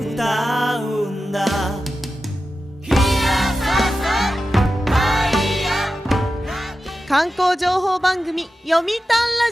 歌うんだ。観光情報番組「読谷ラ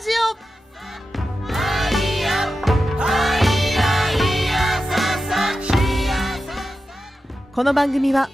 ジオ」この番組は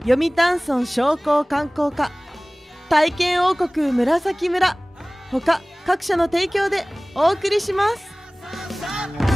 読谷村商工観光課体験王国紫村。ほか各社の提供でお送りします。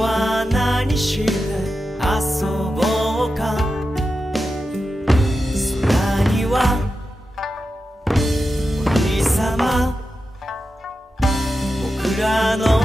は何して遊ぼうか？空にはお日様僕らの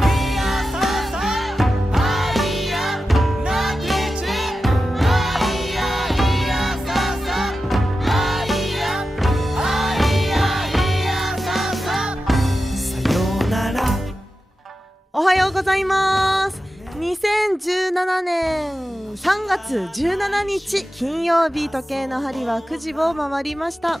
金曜日時計の針は9時を回りました。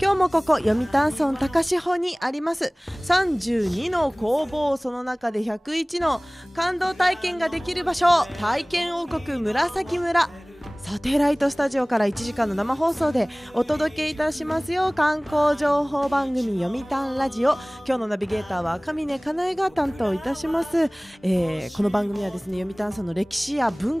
今日もここ読谷村高志保にあります。32の工房その中で101の感動体験ができる場所体験王国紫村。サテライトスタジオから1時間の生放送でお届けいたしますよ観光情報番組読谷ラジオ。今日のナビゲーターは赤嶺かなえが担当いたします、えーこの番組はですね読谷村の歴史や文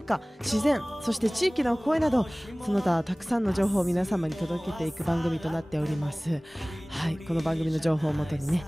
化自然そして地域の声などその他たくさんの情報を皆様に届けていく番組となっております。はいこの番組の情報をもとにね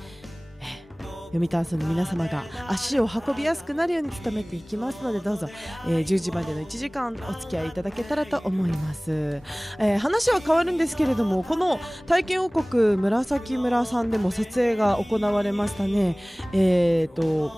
読谷村の皆様が足を運びやすくなるように努めていきますのでどうぞ、えー10時までの1時間お付き合いいただけたらと思います、えー話は変わるんですけれどもこの体験王国紫村さんでも撮影が行われましたね。えっ、と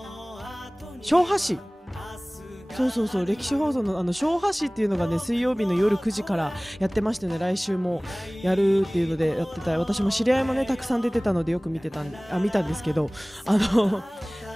昭和市そうそうそう歴史放送のあの昭和市っていうのがね水曜日の夜9時からやってましてね来週もやるっていうのでやってた。私も知り合いもねたくさん出てたのでよく見てたんあ見たんですけどあの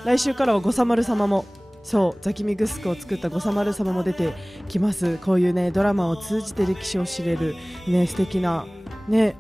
来週からは五三丸様もそうザキミグスクを作った五三丸様も出てきます。こういうねドラマを通じて歴史を知れるね素敵なね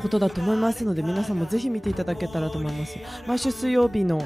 ことだと思いますので皆さんもぜひ見ていただけたらと思います。毎週水曜日の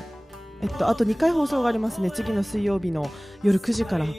えっと、あと2回放送がありますね。次の水曜日の夜9時から、ね、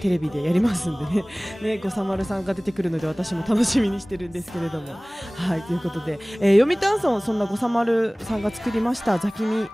テレビでやりますんでね。ね五三丸さんが出てくるので私も楽しみにしてるんですけれども。はいということで、えー読谷村そんな五三丸さんが作りましたザキミ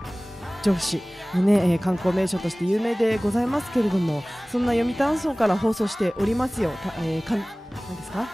城市のね、えー観光名所として有名でございますけれどもそんな読谷村から放送しておりますよ、えー、かん何ですか？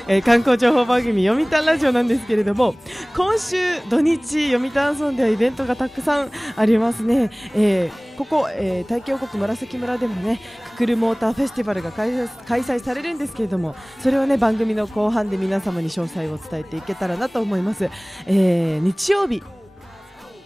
えー観光情報番組読谷ラジオなんですけれども今週土日読谷村ではイベントがたくさんありますね、えーここ、えー、大京国紫村でもねククルモーターフェスティバルが開催開催されるんですけれどもそれをね番組の後半で皆様に詳細を伝えていけたらなと思います、えー日曜日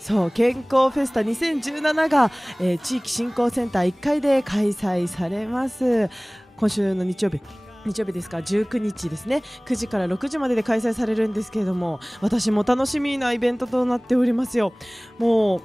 そう健康フェスタ2017が、えー地域振興センター1階で開催されます。今週の日曜日日曜日ですか？19日ですね。9時から6時までで開催されるんですけれども私も楽しみなイベントとなっておりますよ。も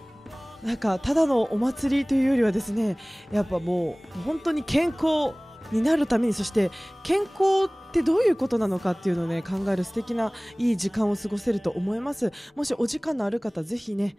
うなんかただのお祭りというよりはですねやっぱもう本当に健康になるためにそして健康ってどういうことなのかっていうのをね考える素敵ないい時間を過ごせると思います。もしお時間のある方ぜひね、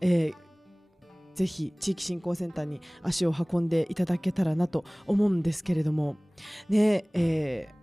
えーぜひ地域振興センターに足を運んでいただけたらなと思うんですけれども。ねえー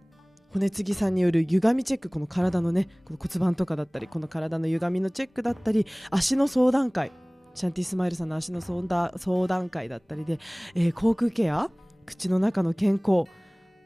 骨継ぎさんによる歪みチェックこの体のねこの骨盤とかだったりこの体の歪みのチェックだったり足の相談会。シャンティスマイルさんの足の相談相談会だったりで、えー口腔ケア口の中の健康。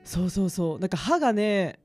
そうそうそう。なんか歯がね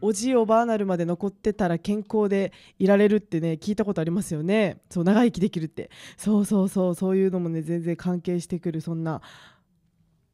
おじいおばあなるまで残ってたら健康でいられるってね聞いたことありますよね。そう長生きできるって。そうそうそうそういうのもね全然関係してくるそんな。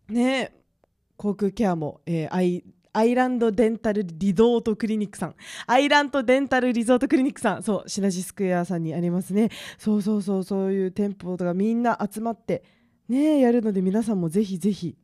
ね口腔ケアも、えーアイアイランドデンタルリゾートクリニックさん。アイランドデンタルリゾートクリニックさん。そうシナジスクエアさんにありますね。そうそうそうそういう店舗とかみんな集まってねやるので皆さんもぜひぜひ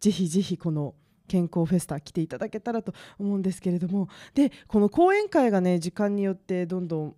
ぜひぜひこの健康フェスタ来ていただけたらと思うんですけれども。でこの講演会がね時間によってどんどん、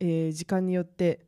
えー時間によって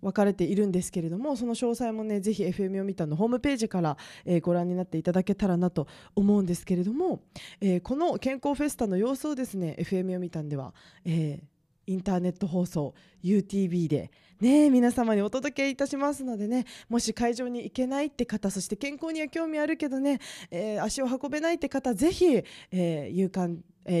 分かれているんですけれどもその詳細もねぜひ FM 読みたのホームページから、えーご覧になっていただけたらなと思うんですけれども、えーこの健康フェスタの様子をですね FM 読みたんでは、えーインターネット放送 UTV でね皆様にお届けいたしますのでねもし会場に行けないって方そして健康には興味あるけどね、えー足を運べないって方ぜひ、えー有刊え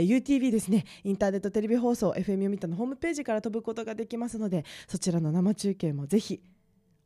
ー UTV ですねインターネットテレビ放送 FM 読みたのホームページから飛ぶことができますのでそちらの生中継もぜひ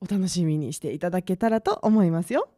お楽しみにしていただけたらと思いますよ。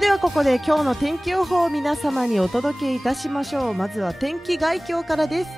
ではここで今日の天気予報を皆様にお届けいたしましょう。まずは天気概況からです。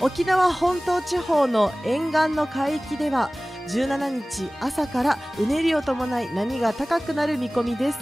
沖縄本島地方の沿岸の海域では17日朝からうねりを伴い波が高くなる見込みです。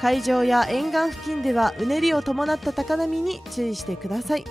海上や沿岸付近ではうねりを伴った高波に注意してください。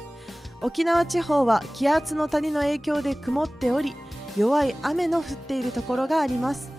沖縄地方は気圧の谷の影響で曇っており弱い雨の降っているところがあります。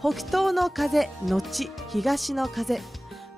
北東の風のち東の風。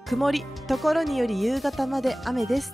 曇りところにより夕方まで雨です。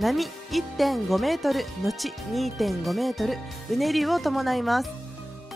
波1.5メートルのち2.5メートル。うねりを伴います。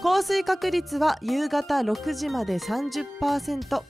降水確率は夕方6時まで30%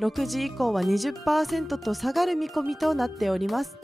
6時以降は20%と下がる見込みとなっております。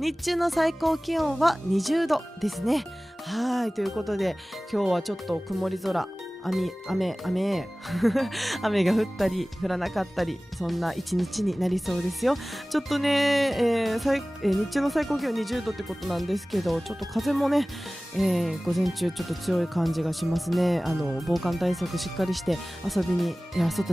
日中の最高気温は20度ですね。はいということで今日はちょっと曇り空雨雨雨。雨が降ったり降らなかったりそんな一日になりそうですよ。ちょっとね、えー最えー日中の最高気温20度ってことなんですけどちょっと風もね、えー午前中ちょっと強い感じがしますね。あの防寒対策しっかりして遊びに外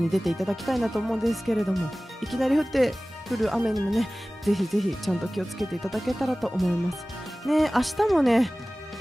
に出ていただきたいなと思うんですけれどもいきなり降ってくる雨にもねぜひぜひちゃんと気をつけていただけたらと思います。ね明日もね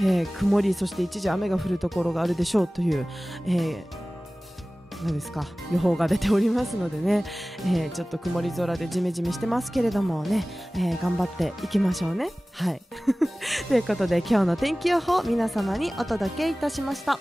えー曇りそして一時雨が降るところがあるでしょうという、えー何ですか予報が出ておりますのでね、えーちょっと曇り空でじめじめしてますけれどもね、え頑張っていきましょうね。はい ということで今日の天気予報皆様にお届けいたしました。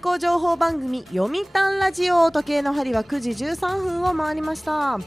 観光情報番組読谷ラジオ時計の針は9時13分を回りました。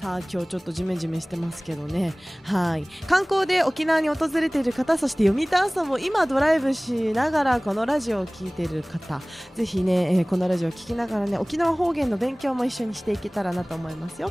さあ今日ちょっとジメジメしてますけどね。はい。観光で沖縄に訪れている方そして読谷村も今ドライブしながらこのラジオを聞いている方ぜひね、えーこのラジオを聞きながらね沖縄方言の勉強も一緒にしていけたらなと思いますよ、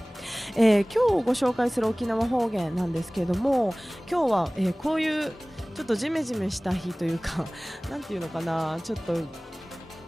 えー今日ご紹介する沖縄方言なんですけれども今日は、えーこういうちょっとジメジメした日というかなんていうのかなちょっと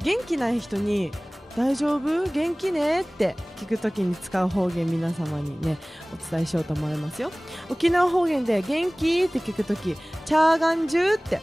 元気ない人に大丈夫？元気ね？って聞くときに使う方言皆様にねお伝えしようと思いますよ。沖縄方言で元気って聞くときチャーガンジューって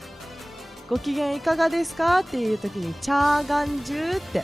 ご機嫌いかがですか？っていうときにチャーガンジューって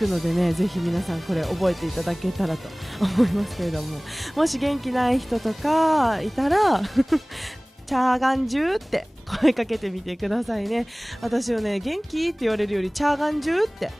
聞くのでねぜひ皆さんこれ覚えていただけたらと思いますけれども。もし元気ない人とかいたら チャーガンジューって声かけてみてくださいね。私をね元気って言われるよりチャーガンジュって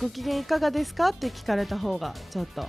ご機嫌いかがですかって聞かれた方がちょっと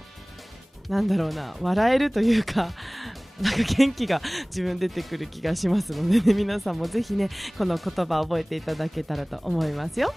なんだろうな笑えるというか なんか元気が自分出てくる気がしますのでね。皆さんもぜひねこの言葉を覚えていただけたらと思いますよ。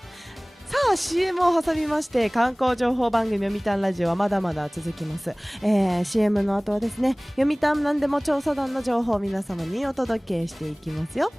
さあ CM を挟みまして観光情報番組読谷ラジオはまだまだ続きます、えー CM の後はですね読谷なんでも調査団の情報を皆様にお届けしていきますよ。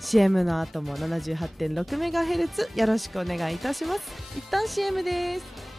CM の後も 78.6MHz よろしくお願いいたします。一旦 CM です。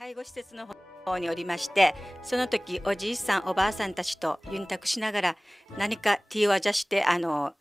介護施設の方におりましてその時おじいさんおばあさんたちとユンタクしながら何かティーワジャしてあの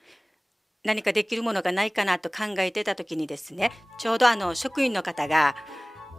何かできるものがないかなと考えてた時にですねちょうどあの職員の方が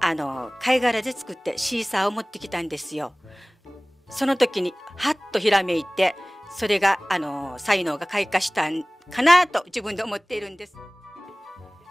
あの貝殻で作ってシーサーを持ってきたんですよ。その時にはっとひらめいてそれがあの才能が開花したんかなと自分で思っているんです。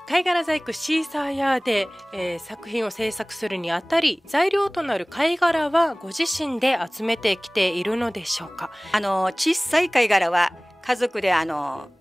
貝殻細工シーサーヤーで、えー、作品を制作するにあたり材料となる貝殻はご自身で集めてきているのでしょうか？あの小さい貝殻は家族であの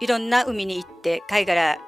いろんな海に行って貝殻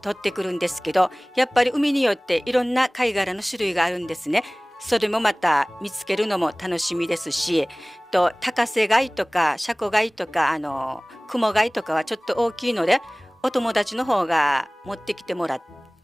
取ってくるんですけどやっぱり海によっていろんな貝殻の種類があるんですね。それもまた見つけるのも楽しみですしと高瀬貝とかシャコ貝とかあの雲貝とかはちょっと大きいのでお友達の方が持ってきてもら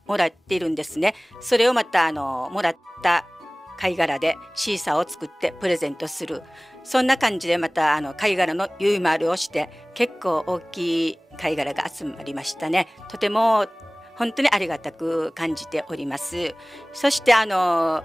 もらっているんですね。それをまたあのもらった貝殻でシーサーを作ってプレゼントする。そんな感じでまたあの貝殻のゆいまるをして結構大きい貝殻が集まりましたね。とても本当にありがたく感じております。そしてあの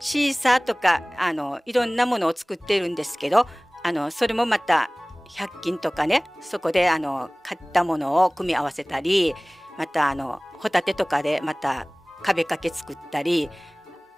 シーサーとかあのいろんなものを作っているんですけどあのそれもまた100均とかねそこであの買ったものを組み合わせたりまたあのホタテとかでまた壁掛け作ったり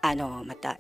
あのまた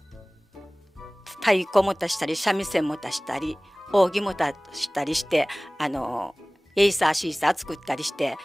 太鼓も足したり三味線も足したり扇も足したりしてあのエイサーシーサー作ったりして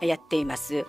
やっています。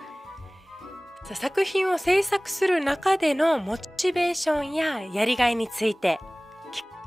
作品を制作する中でのモチベーションややりがいについて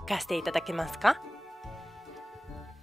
聞かせていただけますか？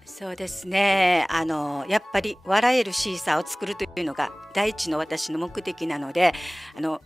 そうですねあのやっぱり笑えるシーサーを作るというのが第一の私の目的なのであの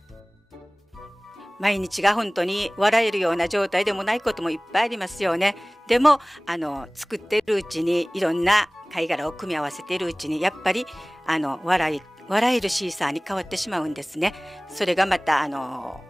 毎日が本当に笑えるような状態でもないこともいっぱいありますよね。でもあの作っているうちにいろんな貝殻を組み合わせているうちにやっぱりあの笑い笑えるシーサーに変わってしまうんですね。それがまたあの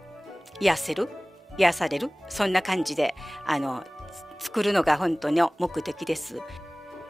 癒せる癒されるそんな感じであの作るのが本当の目的です。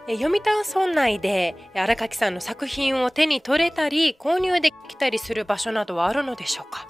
読谷村内で荒垣さんの作品を手に取れたり購入できたりする場所などはあるのでしょうか？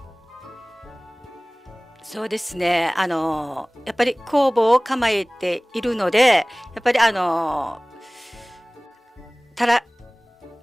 そうですね。あのやっぱり工房を構えているのでやっぱりあのただ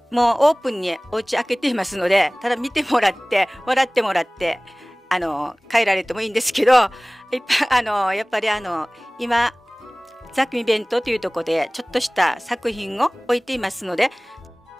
もうオープンにお家開けていますのでただ見てもらって笑ってもらってあの帰られてもいいんですけどいっぱいあのやっぱりあの今ザクミ弁当というところでちょっとした作品を置いていますので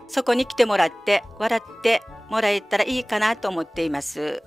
そこに来てもらって笑ってもらえたらいいかなと思っています。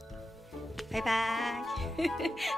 バイバイ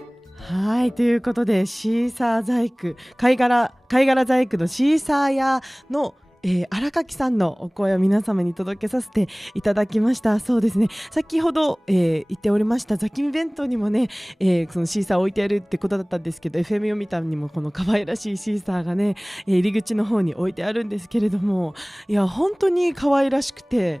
はいということでシーサー細工貝殻貝殻細工のシーサー屋のえー、荒垣さんのお声を皆様に届けさせていただきました。そうですね。先ほど、えー、言っておりましたザキミ弁当にもね、えー、そのシーサー置いてあるってことだったんですけど FM 読みたにもこの可愛らしいシーサーがね、え入り口の方に置いてあるんですけれどもいや本当に可愛らしくて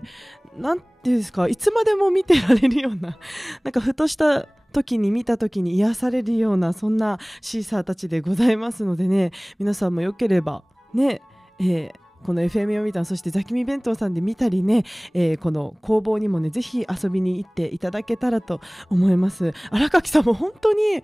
なんていうんですかいつまでも見てられるような なんかふとした時に見た時に癒されるようなそんなシーサーたちでございますのでね皆さんもよければね、えーこの FM を見たそしてザキミ弁当さんで見たりね、えー、この工房にもねぜひ遊びに行っていただけたらと思います。荒垣さんも本当に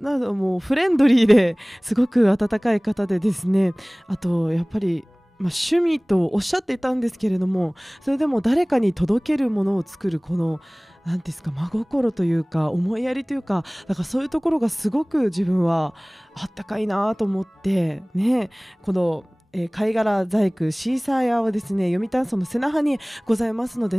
ななもうフレンドリーですごく温かい方でですね。あとやっぱりまあ、趣味とおっしゃっていたんですけれどもそれでも誰かに届けるものを作るこの何ですか真心というか思いやりというかだかそういうところがすごく自分はあったかいなと思ってねこのえー、貝殻細工シーサー屋はですね読谷村の瀬那覇にございますので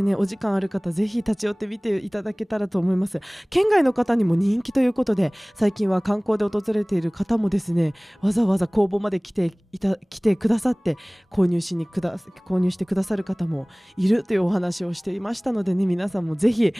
ねお時間ある方ぜひ立ち寄ってみていただけたらと思います。県外の方にも人気ということで最近は観光で訪れている方もですねわざわざ工房まで来ていた来てくださって購入しにくだ購入してくださる方もいるというお話をしていましたのでね皆さんもぜひ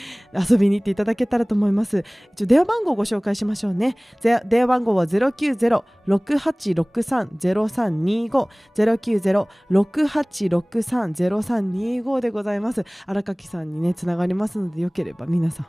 遊びに行っていただけたらと思います。一応電話番号をご紹介しましょうね。電話番号は090-6863-0325 090-6863-0325でございます。荒垣さんにねつながりますのでよければ皆さん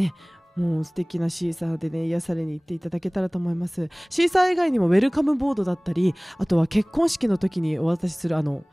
ねもう素敵なシーサーでね癒されに行っていただけたらと思います。シーサー以外にもウェルカムボードだったりあとは結婚式の時にお渡しするあの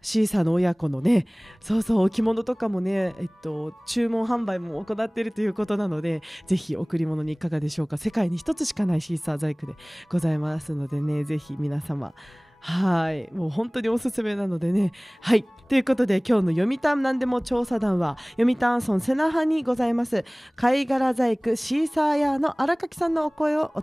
シーサーの親子のねそうそう置物とかもね、えっと、注文販売も行っているということなのでぜひ贈り物にいかがでしょうか。世界に一つしかないシーサー細工でございますのでねぜひ皆様はい。もう本当におすすめなのでね。はい。ということで今日の読谷なんでも調査団は読谷村瀬那覇にございます。貝殻細工シーサーヤーの荒垣さんのお声をお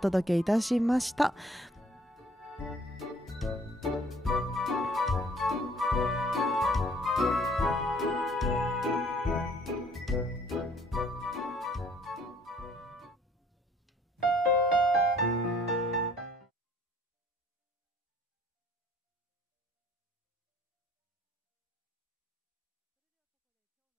届けいたしました。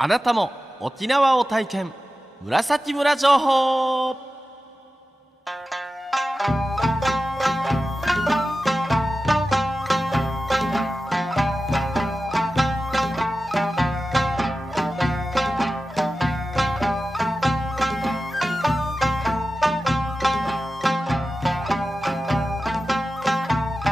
あなたも沖縄を体験。紫村情報。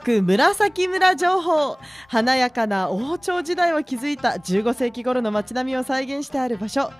国紫村情報。華やかな王朝時代を築いた15世紀頃の街並みを再現してある場所。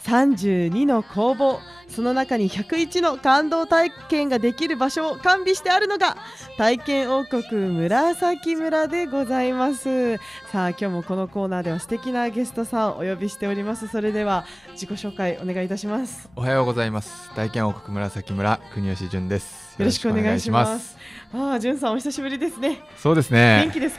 32の工房。その中に101の感動体験ができる場所を完備してあるのが体験王国紫村でございます。さあ今日もこのコーナーでは素敵なゲストさんをお呼びしております。それでは自己紹介お願いいたします。おはようございます。体験王国紫村国吉淳です。よろしくお願いします。ああ、じゅんさんお久しぶりですね。そうですね。元気です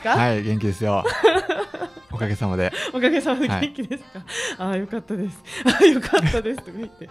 か？はい元気ですよ。おかげさまで。おかげさまではい元気ですか、ああよかったです。ああよかったですとか言って。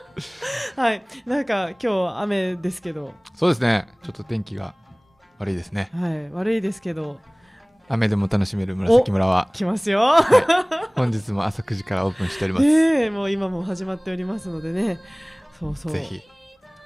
はい。なんか今日雨ですけど。そうですね。ちょっと天気が悪いですね。はい。悪いですけど。雨でも楽しめる紫村は。来ますよ。本日も朝9時からオープンしております、ねえもう今も始まっておりますのでね。そうそう。ぜひ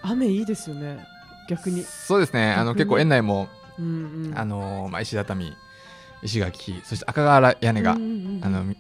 雨いいですよね。逆に。そうですね。あの結構園内も、うんうん。あのまあ、石畳石垣そして赤瓦屋根が、うんうんうんあのみ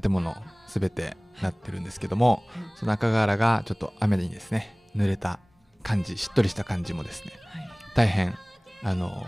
建物すべてなってるんですけども、その赤瓦がちょっと雨にですね濡れた感じしっとりした感じもですねはい。大変あの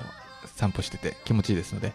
散歩してて気持ちいいですので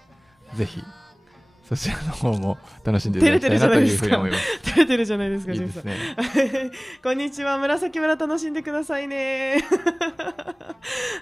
ぜひそちらの方も楽しんでいただきたいなというふうに思います。照れてるじゃないですか。いいですね。こんにちは。紫村楽しんでくださいね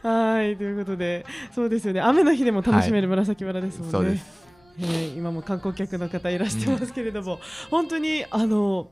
はいということで。そうですよね。雨の日でも楽しめる紫村ですもんね、そうです。えー今も観光客の方いらしてますけれども、本当にあのも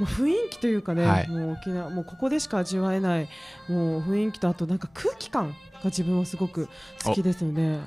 う雰囲気というかね、はい。もう沖縄もうここでしか味わえないもう雰囲気とあとなんか空気感が自分はすごく好きですよね。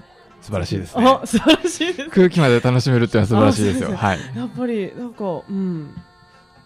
素晴らしいですね。あ素晴らしいです。空気まで楽しめるってのは素晴らしいですよ。あはい。やっぱりなんかうん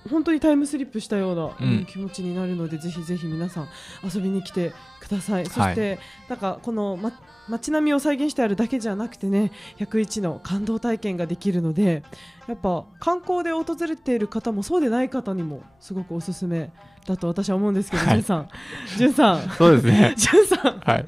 本当にタイムスリップしたような、気持ちになるのでぜひぜひ皆さん遊びに来てください。そして、なんかこの、ま、街並みを再現してあるだけじゃなくてね101の感動体験ができるのでやっぱ観光で訪れている方もそうでない方にもすごくおすすめだと私は思うんですけど、はいじゅんさん、じゅんさん、そうですね。じゅんさん、はい。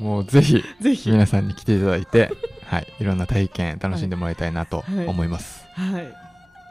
もうぜひ ぜひ、皆さんに来ていただいて、はい、いろんな体験楽しんでもらいたいなとはい思います。はい、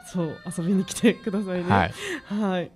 そう遊びに来てくださいね。はい。はい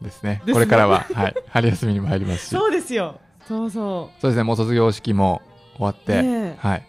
ですね。これからは、はい、春休みにも入りますし。そうですよ。そうそそうですね。もう卒業式も終わっう。て、ねはい。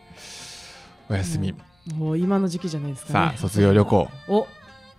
お休み。えもう今の時期じゃないですか、ね。さあ、卒業旅行、お、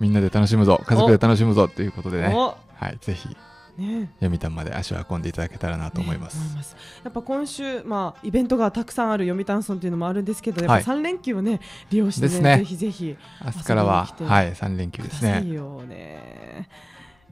みんなで楽しむぞ、家族で楽しむぞということでね。お、はい、ぜひ、ね読谷まで足を運んでいただけたらなと思います。ねやっぱ今週、まあ、イベントがたくさんある読谷村っていうのもあるんですけど、やっぱ3連休をね、利用してね、ですねぜひぜひ明日からは、はい、3連休ですね。さいよね。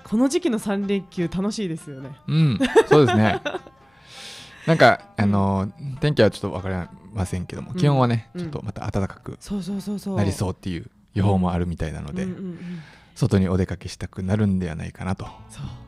この時期の3連休楽しいですよね。うん、そうですね。なんか、あのー天気はちょっとわかりませんけども、うん気温はね、うんちょっとまた暖かくそうそうそうそう。なりそうっていう予報もあるみたいなので、外にお出かけしたくなるんではないかなと。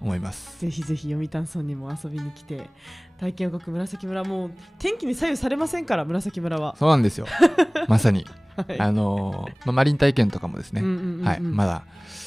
思います。ぜひぜひ読谷村にも遊びに来て体験王国紫村もう天気に左右されませんから紫村は。そうなんですよ。まさに、はい。あのーまあ、マリン体験とかもですね、うんうんうんうん。はい、まだ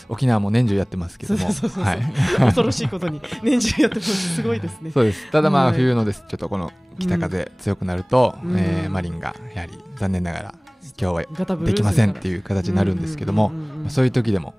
沖縄も年中やってますけども、恐ろしいことに年中やってます。すごいですね。そうです。ただまあはい。冬のです、ちょっとこの北風強くなると、うん。えーマリンがやはり残念ながら今日はできませんってういう形になるんですけども、んうんうんうん。まあそういう時でも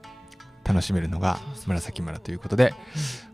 楽しめるのが紫村ということで、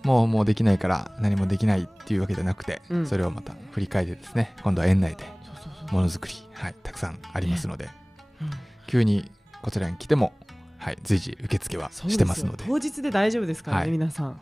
もうもうできないから何もできないっていうわけじゃなくて、うん。それをまた振り返ってですね、今度は園内でものづくり、はい、たくさんありますので、うん。急にこちらに来ても、はい、随時受付はしてますので、よ当日で大丈夫ですからね、はい。皆さん。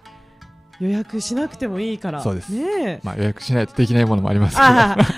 予約しなくてもいいから。そうです。ねえ。まあ予約しないとできないものもありますけど。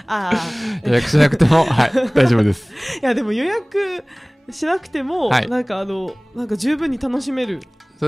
予約しなくてもはい 大丈夫です。ーいやでも予約しなくても、はい。なんかあのなんか十分に楽しめる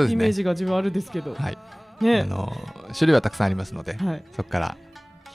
イメージが自分あるんですけど、はい。ね。あの種類はたくさんありますのではい。そこから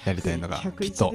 やりたいのがきっ101と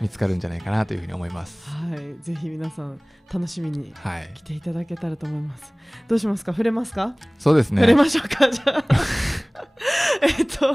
見つかるんじゃないかなというふうに思います。はい。ぜひ皆さん楽しみにはい。来ていただけたらと思います。どうしますか？触れますか、そうですね。触れましょうか？じゃあ。えっと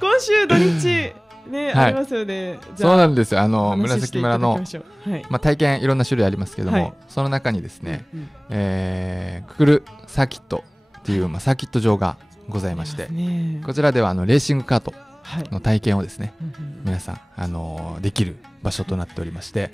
今週土日ね、はい。ありますよね。じそうなゃんですよ。あの紫村のはい。まあ、体験いろんな種類ありますけども、はい。その中にですね、うんえーククルサーキットっていう、まあ、サーキット場がございましてね。こちらではあのレーシングカートはい。の体験をですねうんうんうん。皆さん、あのーできる場所となっておりまして、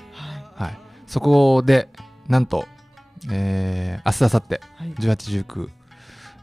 ははい、そこでなんと、えー、明日明後日い。はい1819、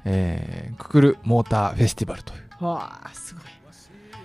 えー、ククルモーターフェスティバルという。わあすごい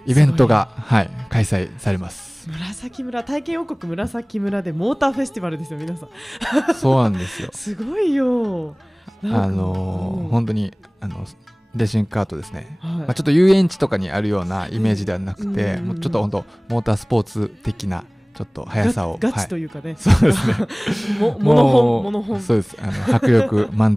イベントが、はい、開催されます。紫村体験王国紫村でモーターフェスティバルですよ皆さん。そうなんですよ。すごいよ。あのーうん。本当にあのレーシングカートですね。はい。まあ、ちょっと遊園地とかにあるようなイメージではなくて、うんもうちょっと本当モータースポーツ的なちょっと速さをガガチとはい。いうかね、そうですね。もモノホンモノホンそうです。あの迫力満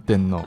点の、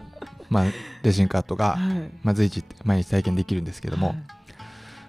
まあ、レーシングカートが、はい。まあ、随時毎日体験できるんですけども、はい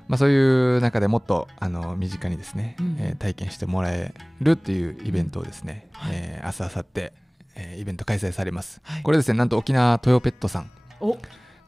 まあ、そういう中でもっとあの身近にですね、うん。えー体験してもらえるっていうイベントをですね、はい。えー明日明後日、えーイベント開催されます、はい。これですねなんと沖縄トヨペットさんお。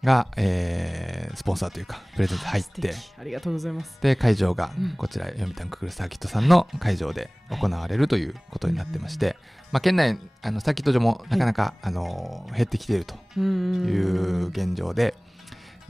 が、えースポンサーというかプレゼント入ってありがとうございます。で会場がうん。こちら読谷ククルサーキットさんの会場で行われるということになってまして、まあ、県内あのサーキット場もなかなか、あの減ってきているという現状で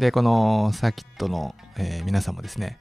でこのサーキットの、えー皆さんもですね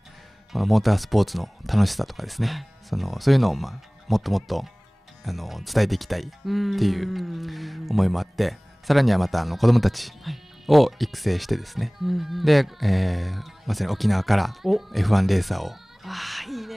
このモータースポーツの楽しさとかですねそのそういうのを、まあ、もっともっとあの伝えていきたいっていう思いもあってさらにはまたあの子どもたちはい。を育成してですね、うんうん。で、えーまさに沖縄からお。F1 レーサーをあーいいね。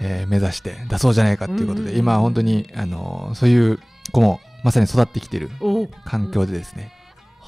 えー目指して出そうじゃないかっていうことで、うん今本当に、あのーそういう子もまさに育ってきているお。環境でですね、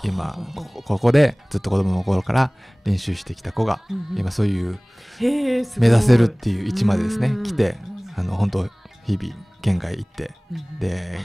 今はあここでずっと子供の頃から練習してきた子が、今そういう目指せるっていう位置までですね。うん。来てあの本当日々県外行ってで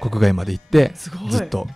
国外まで行ってずっと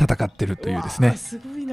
戦ってるというですね。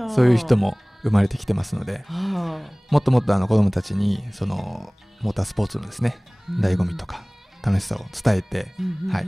そういう人も生まれてきてますのではもっともっとあの子供たちにそのモータースポーツのですねあ醍醐味とか楽しさを伝えてはい。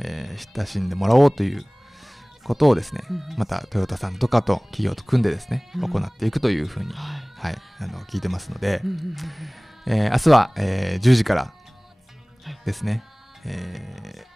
えー親しんでもらおうということをですね、うんうん。またトヨタさんとかと企業と組んでですね、うん。行っていくというふうに、はい。はい、あの聞いてますので、うんえー明日は、えー10時からはい。ですね、えー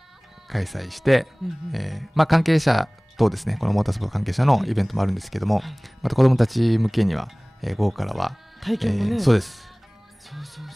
開催して、うんうん。えーまあ、関係者とですねこのモータースポーツ関係者のイベントもあるんですけども、はい。また子どもたち向けには、えー午後からは、体験もね。えーそうです。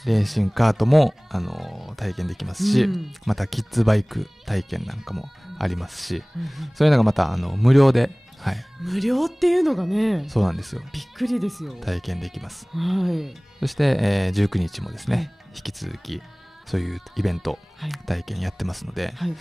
レーシングカートも、あのー体験できますし、うん。またキッズバイク体験なんかもありますし、うんうん。そういうのがまたあの無料で、はい、無料っていうのがねそうなんですよ。びっくりですよ。体験できます。はい。そして、えー19日もですね、はい。引き続きそういうイベントはい。体験やってますので、はい。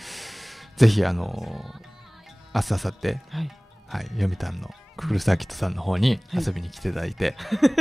ぜひあのー明日明後日、はい。はい、読谷のククルサーキットさんの方にはい。遊びに来ていただいて、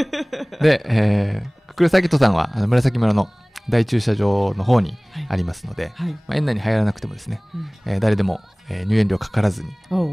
で、えーククルサーキットさんはあの紫村の大駐車場の方にはい。ありますので、はい。まあ、園内に入らなくてもですね、うん。えー誰でも、えー入園料かからずに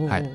はい。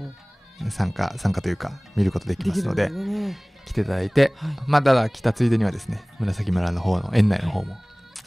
参加参加というか見ることできますのででね。来ていただいて、はい。まあただ来たついでにはですね紫村の方の園内の方も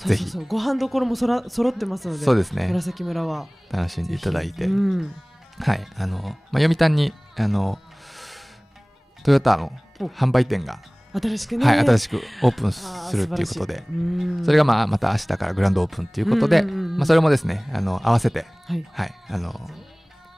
ぜひ。ご飯どころもそら揃ってますのでそうですね。紫村は。楽しんでいただいて、うん。はい。あの、まあ、読谷にあのトヨタのお。販売店が、新しくね。はい、新ししくオープンするっていうことで。それががまあまた明日からグランドオープンということで、まあ、それもですねあの合わせて、はい。はい、あの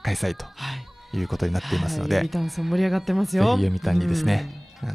開催とはい。いうことになっていますので、はい、読谷さん盛り上がってますよ。読谷にですねあの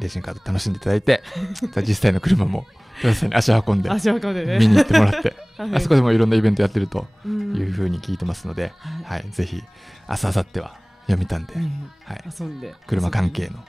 レーシングカード楽しんでいただいて 実際の車もトヨタさんに足を運んうんで見に行ってもらって、はい。あそこでもいろんなイベントやってるとうんいうふうに聞いてますので、はい。はい、ぜひ明日明後日は読谷で、うん。はい、遊んで。車関係の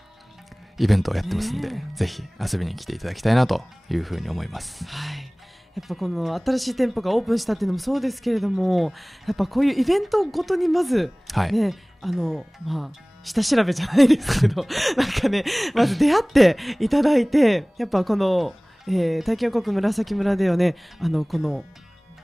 イベントをやってますんで、ねぜひ遊びに来ていただきたいなというふうに思います。はい。やっぱこの新しい店舗がオープンしたっていうのもそうですけれどもやっぱこういうイベントごとにまずはい、ね、あのまあ下調べじゃないですけど なんかねまず出会っていただいてやっぱこの、えー、体験王国紫村ではねあのこの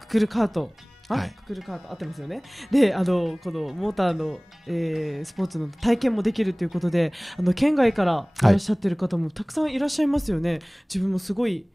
ククルカートあ、はい。ククルカート合ってますよね。であのこのモーターの、えースポーツの体験もできるということであの県外からい。らっしゃってる方もたくさんいらっしゃいますよね、自分もすごい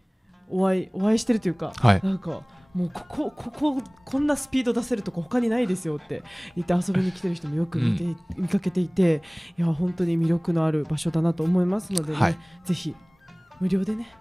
お会いお会いしてるというか、はい。なんかもうこここここんなスピード出せるとこ他にないですよって言って遊びに来てる人もよく見て、見かけていていや本当に魅力のある場所だなと思いますのでね、はい。ぜひ無料でね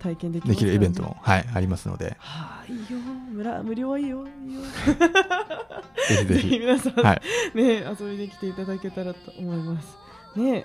体験できまですきるイベントもも、はい、ありますので、はあいいよ。村無料はいいよ。いいよ。ぜひぜぜひひ。皆さん、はい、ね遊びに来ていただけたらと思います。ね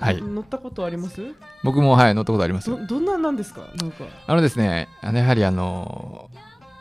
はい。乗ったことあります？僕も、はい、乗ったことあります。よ。どどんなんなんですか？なんか。あのですね、あのやはりあの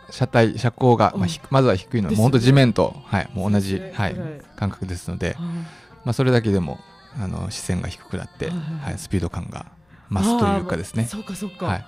車体、車高が、まあ、ひくまずは低いので、ね。もう本当地面と、はい、もう同じ、ね。はい感覚ですので、あまあ、それだけでもあの視線が低くなって、はい、スピード感が増すというかですね。そうかそうか、はい、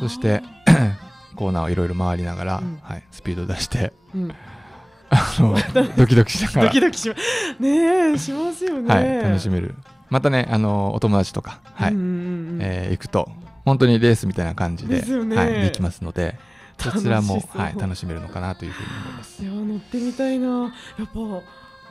そして コーナーをいろいろ回りながら、うん。はい、スピード出してうん、あの ドキドキしながら。ドキドキしまねえしますよね、はい、楽しめる。またねあのお友達とか、はい。えー行くと本当にレースみたいな感じででね。はい、できますのでそちらもはい、楽しめるのかなというふうに思います。いや乗ってみたいな。やっぱ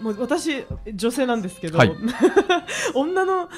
もう私女性なんですけど、はい。女の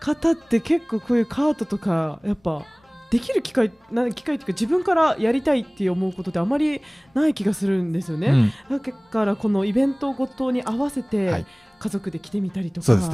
方って結構こういうカートとかやっぱできる機会な機会っていうか自分からやりたいって思うことってあまりない気がするんですよね、だからこのイベントごとに合わせて、はい。家族で来てみたりとかそうです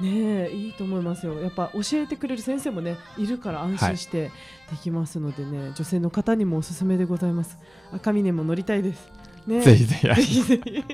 ね。いいと思いますよ。やっぱ教えてくれる先生もねいるから安心してできますのでね、女性の方にもおすすめでございます。赤峰も乗りたいですね。えぜひぜひぜひぜひ。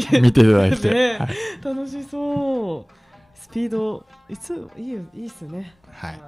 来て見ていただいて、ねはい。楽しそう。スピードいついいよいいっすよね。はい。も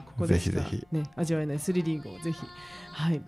うここぜひぜね味わえないスリリングをぜひ。はい。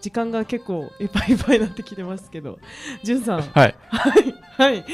時間が結構いっぱいいっぱいになってきてますけど。じゅんさん。はい。はい、はい、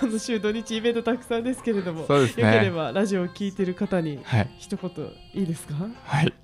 この週土日イベントたくさんですけれども、そうですね。よければラジオを聞いてる方にはい。一言いいですか？はい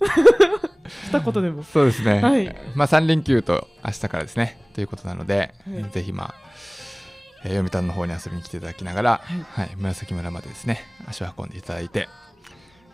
二言でも。そうですね、はい。まあ3連休と明日からですね。ということなので、はい。ぜひまあ、えー読谷の方に遊びに来ていただきながら、はい。はい紫村までですね足を運んでいただいて。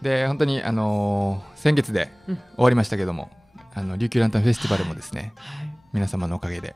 で本当にあのー先月でうん。終わりましたけども、あの琉球ランタンフェスティバルもですね、はい、皆様のおかげで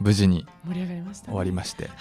無事に盛り上がりました、ね。終わりまして、はい、よ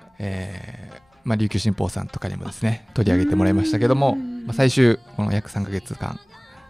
かっえーまあ、琉球新報さんとかにもですね取り上げてもらいましたけども、うん。まあ、最終この約3ヶ月間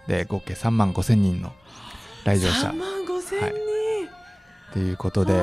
で合計3万5千人の来た。場者。三万五千人。はい。ということで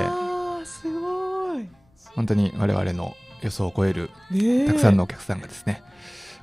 すごい。本当に我々の予想を超えるたくさんのお客さんがですね。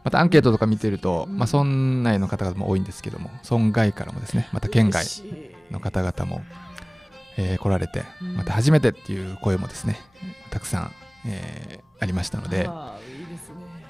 またアンケートとか見てると、うん。まあ、村内の方々も多いんですけども村外からもですねまた県外の方々も、えー来られてうん。また初めてっていう声もですねたくさん、えーありましたので。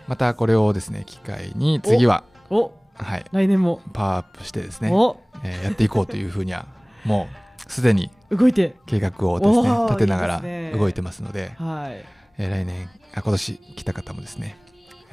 またこれをですね機会に次は、おはい、来年も、パワーアップしてですね、おえーやっていこうというふうには もうすでに動いて計画をですね立てながら動いてますのではい。えー来年あ今年来た方もですね、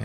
え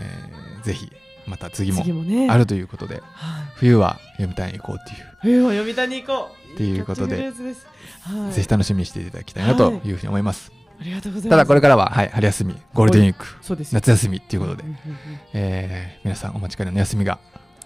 ーぜひまた次も次もね。あるということではい。冬は読谷へ行こうっていう、冬は読谷に行こう。っていうことで。はい。ぜひ楽しみにしていただきたいなというふうに思います、ありがとうございます。ただこれからは、はい、春休みゴールデンウィークそうですよ。夏休みっていうことでえー皆さんお待ちかねの休みが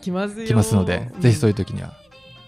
来ますよ。来ますので、ぜひそういうう時には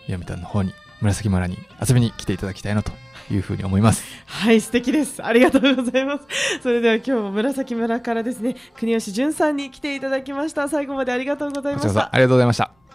読谷の方に紫村に遊びに来ていただきたいなというふうに思いますはい、素敵です。ありがとうございます。それでは今日も紫村からですね、国吉淳さんに来ていただきました。最後までありがとうございましたあ。りがとうございました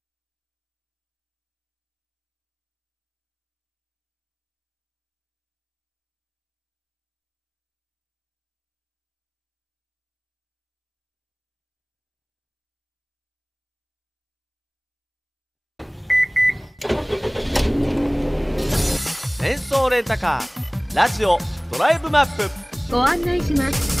演奏レンタカーラジオドライブマップ。ご案内します。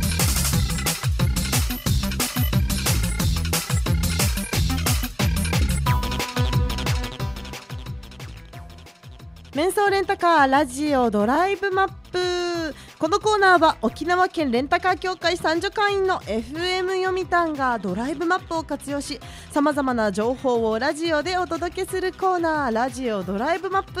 メンソーレンタカーラジオドライブマップ。このコーナーは沖縄県レンタカー協会賛助会員の FM 読谷がドライブマップを活用しさまざまな情報をラジオでお届けするコーナーラジオドライブマップ。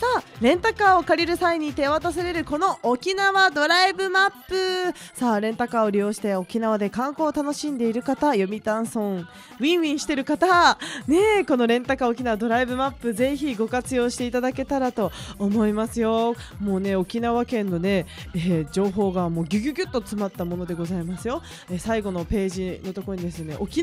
さあレンタカーを借りる際に手渡されるこの沖縄ドライブマップ。さあレンタカーを利用して沖縄で観光を楽しんでいる方読谷村。ウィンウィンしてる方。ねえこのレンタカー沖縄ドライブマップぜひご活用していただけたらと思いますよ。もうね沖縄県のね、えー情報がもうギュギュギュッと詰まったものでございますよ、えー最後のページのところにですね沖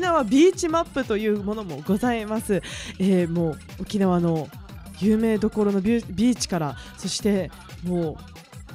縄ビーチマップというものもございます、えーもう沖縄の有名どころのビーチからそしても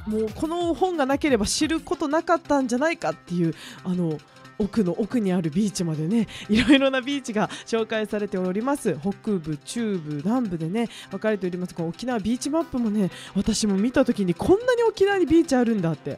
うもうこの本がなければ知ることなかったんじゃないかっていうあの奥の奥にあるビーチまでねいろいろなビーチが紹介されております。北部中部南部でね分かれております。この沖縄ビーチマップもね私も見た時にこんなに沖縄にビーチあるんだって。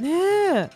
ねえ。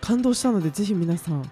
感動したのでぜひ皆さん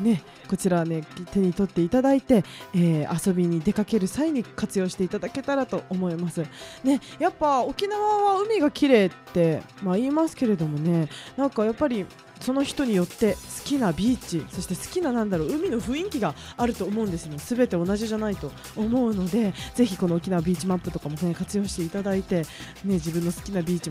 ねこちらね手に取っていただいて、えー遊びに出かける際に活用していただけたらと思います。ねやっぱ沖縄は海が綺麗ってまあ言いますけれどもねなんかやっぱりその人によって好きなビーチそして好きななんだろう海の雰囲気があると思うんですねすべて同じじゃないと思うのでぜひこの沖縄ビーチマップとかもね活用していただいてね自分の好きなビーチ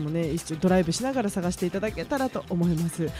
もね一緒ドライブしながら探していただけたらと思います。ね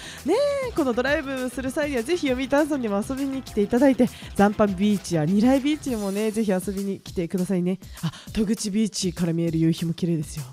このドライブする際にはぜひ読谷村にも遊びに来ていただいて残波ビーチや二来ビーチにもねぜひ遊びに来てくださいね。あ戸口ビーチから見える夕日も綺麗ですよ。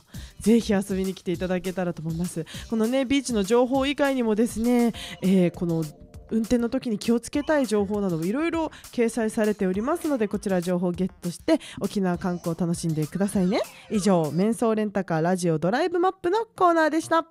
ぜひ遊びに来ていただけたらと思います。このねビーチの情報以外にもですね、えーこの運転の時に気をつけたい情報などもいろいろ掲載されておりますのでこちら情報をゲットして沖縄観光を楽しんでくださいね。以上メンソーレンタカーラジオドライブマップのコーナーでした。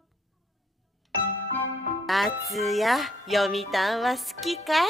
松や読谷は好きかい？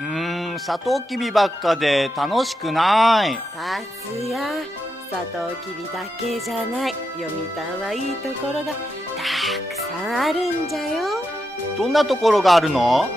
うーん、サトウキビばっかで楽しくない。達也サトウキビだけじゃない。読谷はいいところがたくさんあるんじゃよ。どんなところがあるの？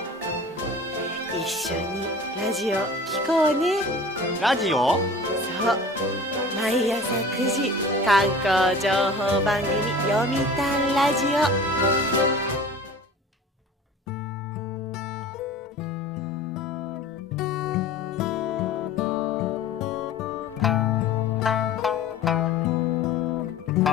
一緒にラジオ聞こうね。ラジオ？そう。毎朝9時観光情報番組「読谷ラジオ」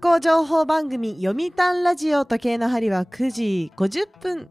観光情報番組読谷ラジオ時計の針は9時50分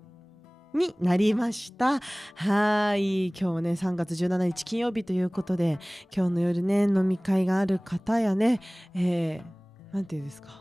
になりました。はい。今日もね3月17日金曜日ということで今日の夜ね飲み会がある方やねえー、なんていうんですか？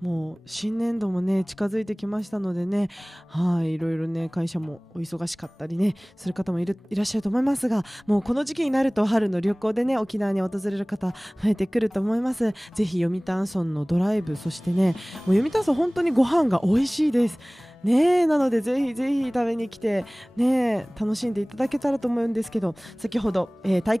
もう新年度もね近づいてきましたのでねはいいろいろね会社もお忙しかったりねする方もいるいらっしゃると思いますがもうこの時期になると春の旅行でね沖縄に訪れる方増えてくると思います。ぜひ読谷村のドライブそしてねもう読谷村本当にご飯が美味しいです。ねなのでぜひぜひ食べに来てね楽しんでいただけたらと思うんですけど先ほど、えー体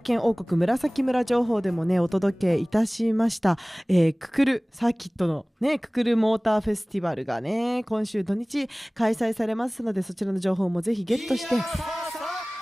験王国紫村情報でもねお届けいたしました、えーククルサーキットのねククルモーターフェスティバルがね今週土日開催されますのでそちらの情報もぜひゲットして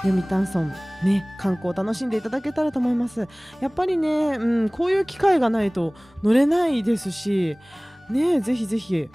読谷村ね観光を楽しんでいただけたらと思います。やっぱりね、うん、こういう機会がないと乗れないですしねぜひぜひ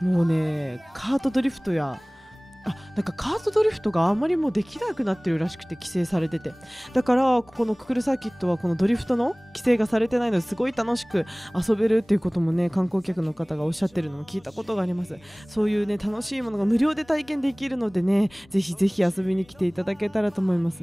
もうねカートドリフトやあなんかカートドリフトがあんまりもうできなくなってるらしくて規制されててだからここのククルサーキットはこのドリフトの規制がされてないのですごい楽しく遊べるっていうこともね観光客の方がおっしゃってるのを聞いたことがあります。そういうね楽しいものが無料で体験できるのでねぜひぜひ遊びに来ていただけたらと思います。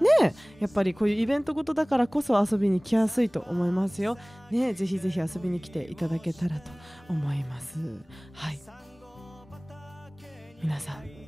ねえやっぱりこういうイベントごとだからこそ遊びに来やすいと思いますよ。ねえぜひぜひ遊びに来ていただけたらと思います。はい。皆さん。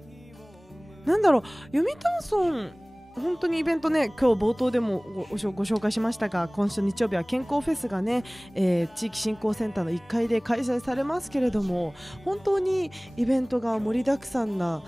なんだろう読谷村本当にイベントね今日冒頭でもごご紹ご紹介しましたが今週日曜日は健康フェスがね、えー地域振興センターの1階で開催されますけれども本当にイベントが盛りだくさんな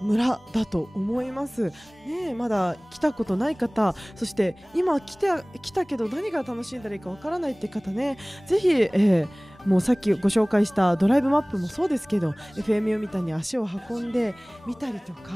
村だと思います、ね、まだ来たことない方そして今来て来たけど何が楽しんだらいいかわからないって方ねぜひ、えーもうさっきご紹介したドライブマップもそうですけど FM 読谷に足を運んでみたりとか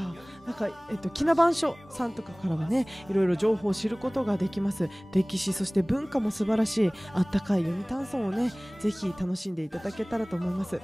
なんか、えっと、きな番所さんとかからはねいろいろ情報を知ることができます。歴史そして文化も素晴らしいあったかい読谷村をねぜひ楽しんでいただけたらと思います。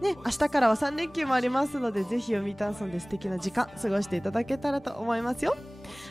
ね明日からは3連休もありますのでぜひ読谷村で素敵な時間過ごしていただけたらと思いますよ。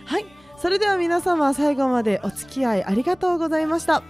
はい。それでは皆様最後までお付き合いありがとうございました。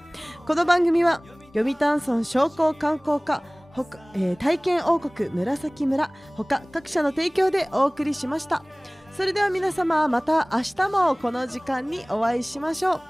この番組は読谷村商工観光課ほ、えー、体験王国紫村ほか各社の提供でお送りしました。それでは皆様また明日もこの時間にお会いしましょう。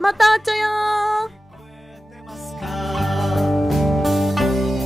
またちゃよ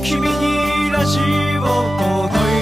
君にラジオ届い